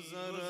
گذرت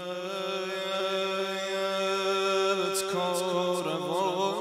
کاروان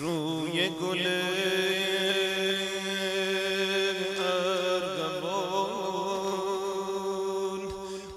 روی گل اردوان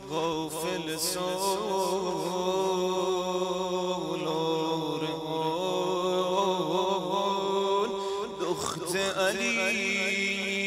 غافل سالار آن. دخت علی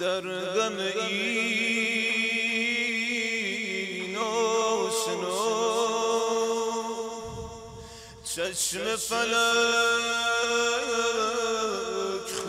در غم این آشنا. چشم فلک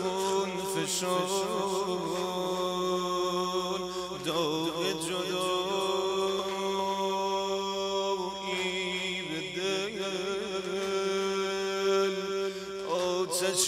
خون فشان داغ جدایی به دل. آتش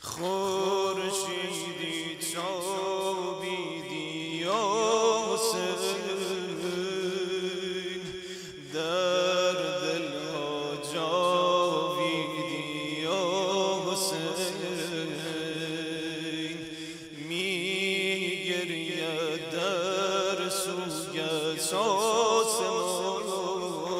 خورشیدی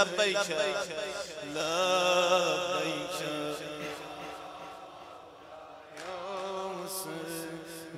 لبیک لبیک.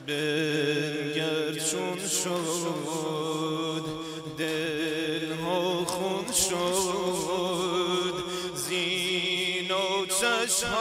بنگر چون شد دل ها خون شد زین و چشم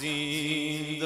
زین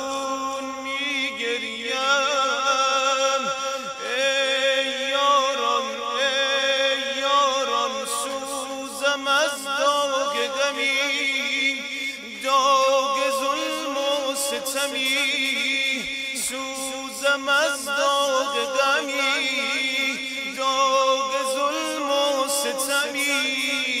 ستمی سوزم از داغ غمی داغ ظلم و ستمی.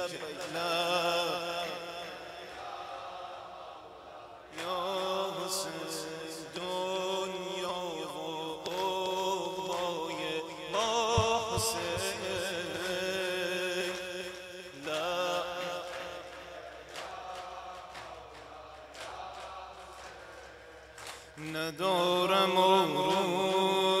ندارم آروم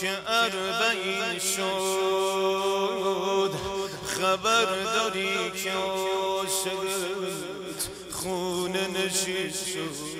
که اربعین شد. خبر داری که عاشقت خونه نشین شد.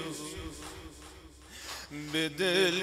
به دل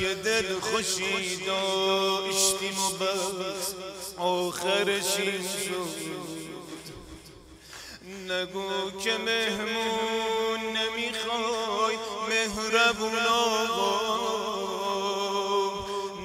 یه دل خوشی داشتیم و بس آخرش این شد. نگو که مهمون نمی‌خوای مهربون آقا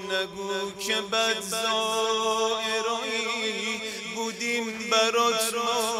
نگو که بد زائرایی بودیم برات ما.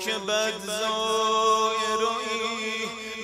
که بد زائرایی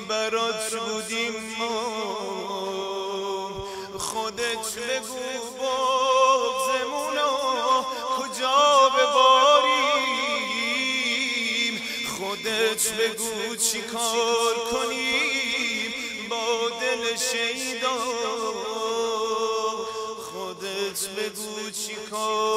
برات بودیم ما. خود خودت بگو بغزمونو کجا بباریم؟ خودت بگو چی کار کنیم با دل شیدا؟ خودت بگو چی کار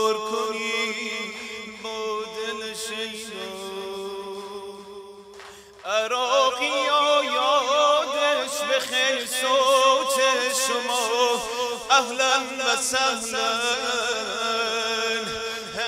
اهلا و سهلا.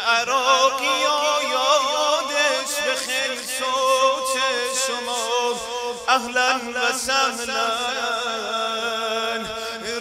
عراقی یادش به خیلی صوت شما. اهلا و سهلا.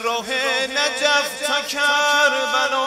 راه نجف تا کربلا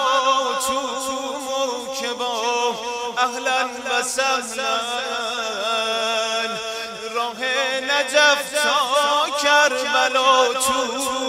تو موکبا اهلا و سهلا. راه نجف تا کربلا تو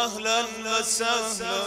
أهلا وسهلا.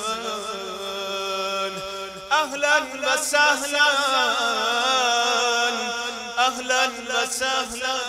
أهلا وسهلا. أهلا وسهلا.